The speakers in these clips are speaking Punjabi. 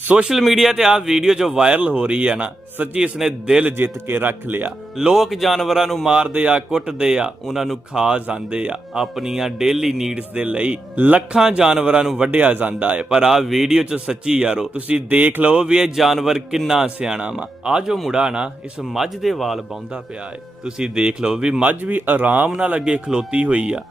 ਸੋਸ਼ਲ ਮੀਡੀਆ ਤੇ ਆਹ ਵੀਡੀਓ ਜੋ ਵਾਇਰਲ ਹੋ ਰਹੀ ਹੈ ਨਾ, ਸੱਚੀ ਇਸਨੇ ਦਿਲ ਜਿੱਤ ਕੇ ਰੱਖ ਲਿਆ। ਲੋਕ ਜਾਨਵਰਾਂ ਨੂੰ ਮਾਰਦੇ ਆ, ਕੁੱਟਦੇ ਆ, ਉਹਨਾਂ ਨੂੰ ਖਾ ਜਾਂਦੇ ਆ। ਆਪਣੀਆਂ ਡੇਲੀ ਨੀਡਸ ਦੇ ਲਈ ਲੱਖਾਂ ਜਾਨਵਰਾਂ ਨੂੰ ਵੱਢਿਆ ਜਾਂਦਾ ਹੈ। ਪਰ ਆਹ ਵੀਡੀਓ ਚ ਸੱਚੀ ਯਾਰੋ, ਤੁਸੀਂ ਦੇਖ ਲਓ ਵੀ ਇਹ ਜਾਨਵਰ ਕਿੰਨਾ ਸਿਆਣਾ ਵਾ। ਆ ਜੋ ਮੁੰਡਾ ਨਾ, ਇਸ ਮੱਝ ਦੇ ਵਾਲ ਬਾਉਂਦਾ ਪਿਆ ਹੈ। ਤੁਸੀਂ ਦੇਖ ਲਓ ਵੀ ਮੱਝ ਵੀ ਆਰਾਮ ਨਾਲ ਅੱਗੇ ਖਲੋਤੀ ਹੋਈ ਆ।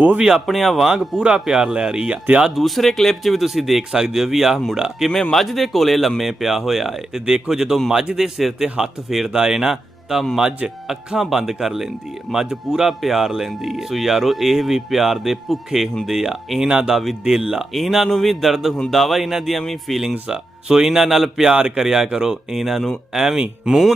ਉਹ ਵੀ ਆਪਣਿਆਂ ਵਾਂਗ ਪੂਰਾ ਪਿਆਰ ਲੈ ਰਹੀ ਆ। ਤੇ ਆ ਦੂਸਰੇ ਕਲਿੱਪ 'ਚ ਵੀ ਤੁਸੀਂ ਦੇਖ ਸਕਦੇ ਹੋ ਵੀ ਆਹ ਮੁੰਡਾ ਕਿਵੇਂ ਮੱਝ ਦੇ ਕੋਲ ਲੰਮੇ ਪਿਆ ਹੋਇਆ ਏ। ਤੇ ਦੇਖੋ ਜਦੋਂ ਮੱਝ ਦੇ ਸਿਰ ਤੇ ਹੱਥ ਫੇਰਦਾ ਏ ਨਾ, ਤਾਂ ਮੱਝ ਅੱਖਾਂ ਬੰਦ ਕਰ ਲੈਂਦੀ ਏ। ਮੱਝ ਪੂਰਾ ਪਿਆਰ ਲੈਂਦੀ ਏ। ਸੋ ਯਾਰੋ, ਇਹ ਵੀ ਪਿਆਰ ਦੇ ਭੁੱਖੇ ਹੁੰਦੇ ਆ। ਇਹਨਾਂ ਦਾ ਵੀ ਦਿਲ ਆ। ਇਹਨਾਂ ਨੂੰ ਵੀ ਦਰਦ ਹੁੰਦਾ ਵਾ, ਇਹਨਾਂ ਦੀਆਂ ਵੀ ਫੀਲਿੰਗਸ ਆ। ਸੋ ਇਹਨਾਂ ਨਾਲ ਪਿਆਰ ਕਰਿਆ ਕਰੋ। ਇਹਨਾਂ ਨੂੰ ਐਵੇਂ ਮੂੰਹ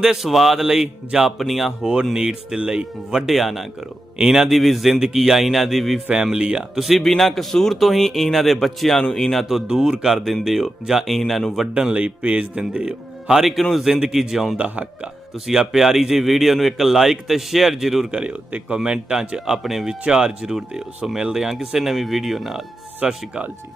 ਦੇ ਸਵਾਦ ਲਈ ਜਾਂ ਆਪਣੀਆਂ ਹੋਰ ਨੀਡਸ ਦੇ ਲਈ ਵੱਡਿਆ ਨਾ ਕਰੋ। ਇਹਨਾਂ ਦੀ ਵੀ ਜ਼ਿੰਦਗੀ ਆ, ਇਹਨਾਂ ਦੀ ਵੀ ਫੈਮਿਲੀ ਆ। ਤੁਸੀਂ ਬਿਨਾਂ ਕਸੂਰ ਤੋਂ ਹੀ ਇਹਨਾਂ ਦੇ ਬੱਚਿਆਂ ਨੂੰ ਇਹਨਾਂ ਤੋਂ ਦੂਰ ਕਰ ਦਿੰਦੇ ਹੋ ਜਾਂ ਇਹਨਾਂ ਨੂੰ ਵੱਢਣ ਲਈ ਭੇਜ ਦਿੰਦੇ ਹੋ। ਹਰ ਇੱਕ ਨੂੰ ਜ਼ਿੰਦਗੀ ਜਿਉਣ ਦਾ ਹੱਕ ਆ। ਤੁਸੀਂ ਆ ਪਿਆਰੀ ਜਿਹੀ ਵੀਡੀਓ ਨੂੰ ਇੱਕ ਲਾਈਕ ਤੇ ਸ਼ੇਅਰ ਜ਼ਰੂਰ ਕਰਿਓ ਤੇ ਕਮੈਂਟਾਂ 'ਚ ਆਪਣੇ ਵਿਚਾਰ ਜ਼ਰੂਰ ਦਿਓ। ਸੋ ਮਿਲਦੇ ਹਾਂ ਕਿਸੇ ਨਵੀਂ ਵੀਡੀਓ ਨਾਲ। ਸਤਿ ਸ਼੍ਰੀ ਅਕਾਲ ਜੀ।